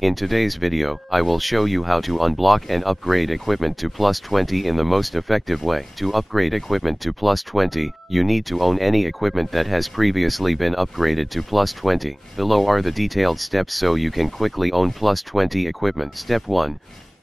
In today's video, I will show you how to unblock and upgrade equipment to plus 20 in the most effective way. To upgrade equipment to plus 20, you need to own any equipment that has previously been upgraded to plus 20. Below are the detailed steps so you can quickly own plus 20 equipment. Step 1.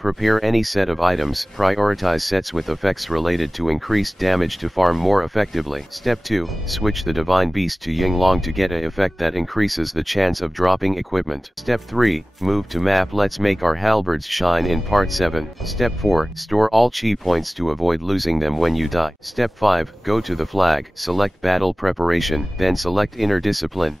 Prepare any set of items. Prioritize sets with effects related to increased damage to farm more effectively. Step 2. Switch the Divine Beast to Yinglong to get a effect that increases the chance of dropping equipment. Step 3. Move to map Let's make our halberds shine in part 7. Step 4. Store all chi points to avoid losing them when you die. Step 5. Go to the flag. Select battle preparation. Then select inner discipline.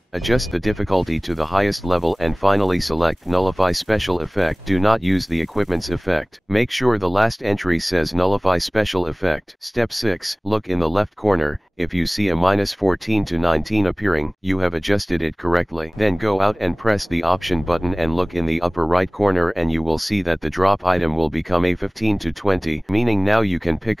Adjust the difficulty to the highest level and finally select Nullify Special Effect. Do not use the equipment's effect. Make sure the last entry says Nullify Special Effect. Step 6. Look in the left corner, if you see a minus 14 to 19 appearing, you have adjusted it correctly. Then go out and press the option button and look in the upper right corner and you will see that the drop item will become a 15 to 20, meaning now you can pick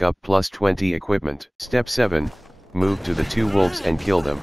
up plus 20 equipment. Step 7. Move to the two wolves and kill them.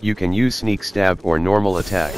You can use sneak stab or normal attack.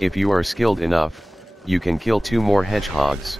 If you are skilled enough, you can kill two more hedgehogs.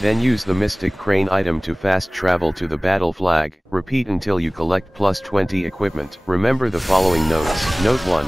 Then use the Mystic Crane item to fast travel to the battle flag. Repeat until you collect plus 20 equipment. Remember the following notes. Note 1.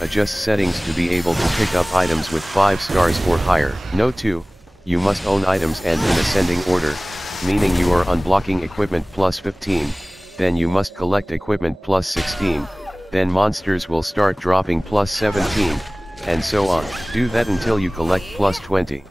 Adjust settings to be able to pick up items with 5 stars or higher. Note 2. You must own items and in ascending order, meaning you are unblocking equipment plus 15, then you must collect equipment plus 16, then monsters will start dropping plus 17, and so on. Do that until you collect plus 20.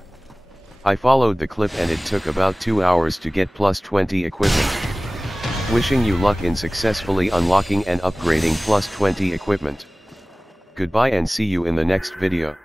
I followed the clip and it took about 2 hours to get plus 20 equipment. Wishing you luck in successfully unlocking and upgrading plus 20 equipment. Goodbye and see you in the next video.